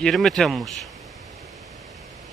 20 Temmuz.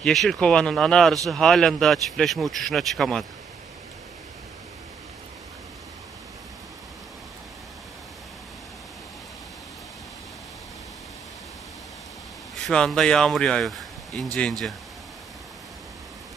Yeşil kovanın ana arısı halen daha çiftleşme uçuşuna çıkamadı. Şu anda yağmur yağıyor ince ince.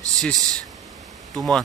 Sis, duman.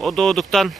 O doğduktan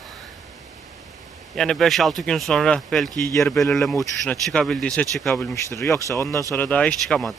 yani 5-6 gün sonra belki yer belirleme uçuşuna çıkabildiyse çıkabilmiştir. Yoksa ondan sonra daha hiç çıkamadı.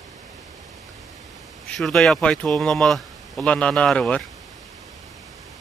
Şurada yapay tohumlama olan ana arı var.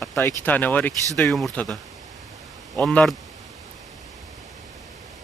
Hatta iki tane var. ikisi de yumurtada. Onlar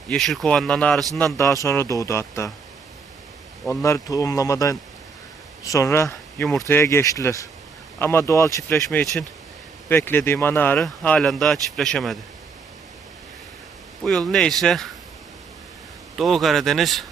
yeşil kovanın ana arısından daha sonra doğdu hatta. Onlar tohumlamadan sonra yumurtaya geçtiler. Ama doğal çiftleşme için beklediğim ana arı halen daha çiftleşemedi. Bu yıl neyse Doğu Karadeniz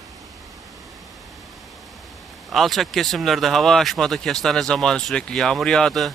alçak kesimlerde hava aşmadı. Kestane zamanı sürekli yağmur yağdı.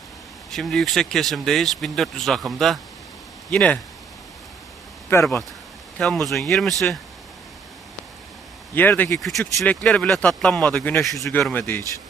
Şimdi yüksek kesimdeyiz. 1400 rakımda. Yine berbat. Temmuz'un 20'si. Yerdeki küçük çilekler bile tatlanmadı güneş yüzü görmediği için.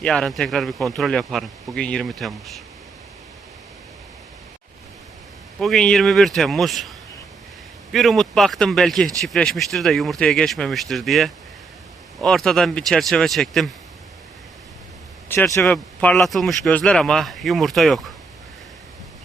Yarın tekrar bir kontrol yaparım. Bugün 20 Temmuz. Bugün 21 Temmuz. Bir umut baktım belki çiftleşmiştir de yumurtaya geçmemiştir diye. Ortadan bir çerçeve çektim. Çerçeve parlatılmış gözler ama yumurta yok.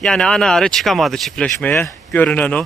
Yani ana arı çıkamadı çiftleşmeye. Görünen o.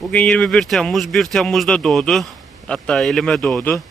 Bugün 21 Temmuz. 1 Temmuz'da doğdu. Hatta elime doğdu.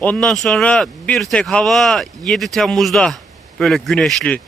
Ondan sonra bir tek hava 7 Temmuz'da böyle güneşli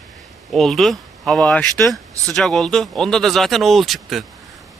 oldu. Hava açtı, sıcak oldu. Onda da zaten oğul çıktı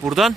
buradan.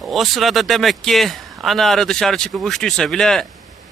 O sırada demek ki ana arı dışarı çıkıp uçtuysa bile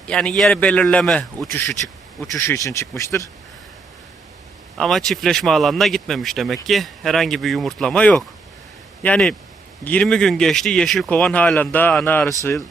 yani yer belirleme uçuşu çık uçuşu için çıkmıştır. Ama çiftleşme alanına gitmemiş demek ki. Herhangi bir yumurtlama yok. Yani 20 gün geçti. Yeşil kovan halen daha ana arısı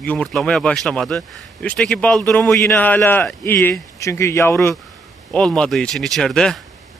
yumurtlamaya başlamadı. Üstteki bal durumu yine hala iyi. Çünkü yavru olmadığı için içeride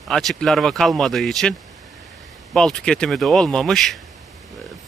açık larva kalmadığı için bal tüketimi de olmamış.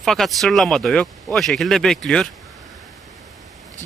Fakat sırlama da yok. O şekilde bekliyor.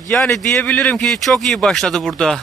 Yani diyebilirim ki çok iyi başladı burada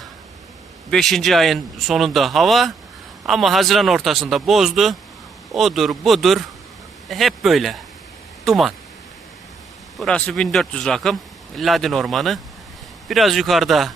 5. ayın sonunda hava. Ama Haziran ortasında bozdu. Odur budur. Hep böyle. Duman. Burası 1400 rakım. Ladin Ormanı. Biraz yukarıda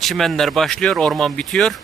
çimenler başlıyor. Orman bitiyor.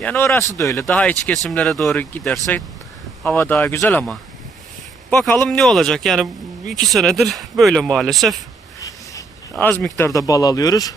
Yani orası da öyle. Daha iç kesimlere doğru gidersek hava daha güzel ama. Bakalım ne olacak. Yani iki senedir böyle maalesef. Az miktarda bal alıyoruz.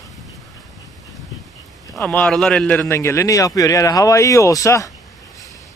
Ama arılar ellerinden geleni yapıyor. Yani hava iyi olsa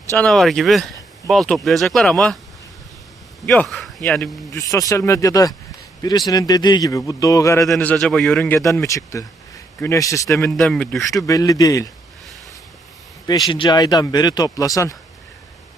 canavar gibi bal toplayacaklar ama yok. Yani sosyal medyada birisinin dediği gibi bu Doğu Karadeniz acaba yörüngeden mi çıktı? Güneş sisteminden mi düştü belli değil. 5. aydan beri toplasan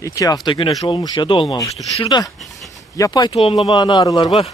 2 hafta güneş olmuş ya da olmamıştır. Şurada yapay tohumlama ana arılar var.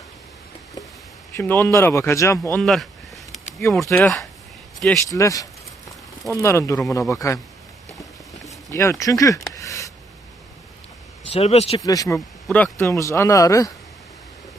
Şimdi onlara bakacağım. Onlar yumurtaya geçtiler. Onların durumuna bakayım. Ya çünkü serbest çiftleşme bıraktığımız ana arı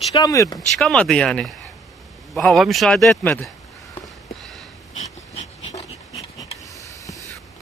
çıkamıyor, çıkamadı yani. Hava müsaade etmedi.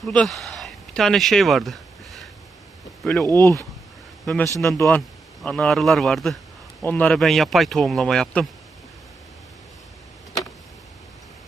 Burada bir tane şey vardı. Böyle oğul memesinden doğan ana arılar vardı. Onlara ben yapay tohumlama yaptım.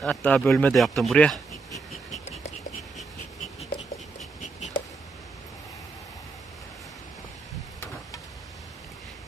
Hatta bölme de yaptım buraya.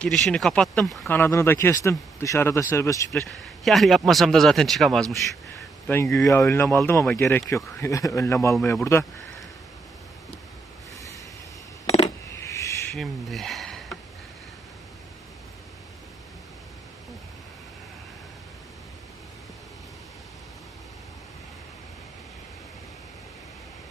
Girişini kapattım. Kanadını da kestim. Dışarıda serbest çiftleş. Yani yapmasam da zaten çıkamazmış. Ben güya önlem aldım ama gerek yok. önlem almaya burada. Şimdi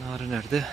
Narı nerede?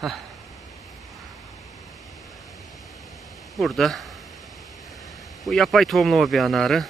Hah. Burada. Bu yapay tohumlama bir anarı.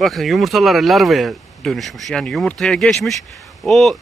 Bakın yumurtaları larvaya dönüşmüş. Yani yumurtaya geçmiş. O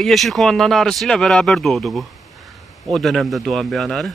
yeşil kovanın ana arısıyla beraber doğdu bu. O dönemde doğan bir ana arı.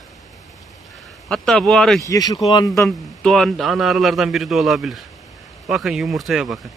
Hatta bu arı yeşil kovandan doğan ana arılardan biri de olabilir. Bakın yumurtaya bakın.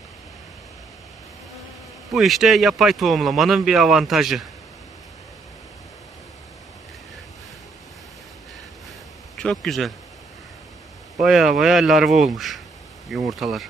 Bu işte yapay tohumlamanın bir avantajı. Çok güzel. Baya baya larva olmuş yumurtalar.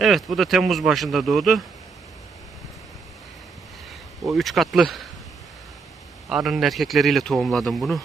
Evet bu da Temmuz başında doğdu. O üç katlı arının erkekleriyle tohumladım bunu.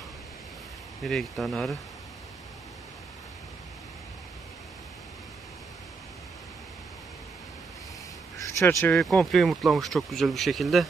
Nereye gitti ana arı? Şu çerçeveyi komple yumurtlamış çok güzel bir şekilde.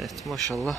Evet maşallah.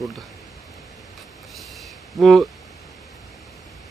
Burada. Bu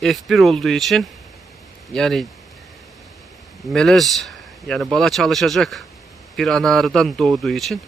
F1 olduğu için yani melez yani bala çalışacak bir ana arıdan doğduğu için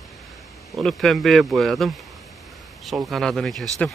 onu pembeye boyadım. Sol kanadını kestim.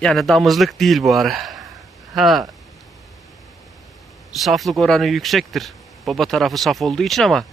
Yani damızlık değil bu arı. Ha saflık oranı yüksektir. Baba tarafı saf olduğu için ama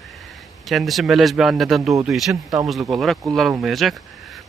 kendisi melez bir anneden doğduğu için damızlık olarak kullanılmayacak.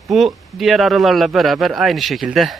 Bu diğer arılarla beraber aynı şekilde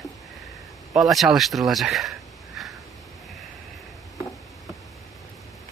bala çalıştırılacak.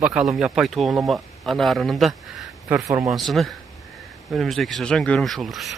Bakalım yapay tohumlama ana arının da performansını önümüzdeki sezon görmüş oluruz.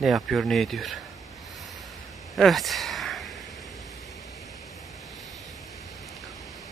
Ne yapıyor, ne ediyor. Evet.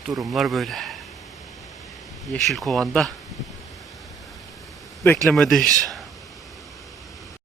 Durumlar böyle. Yeşil kovanda beklemedeyiz.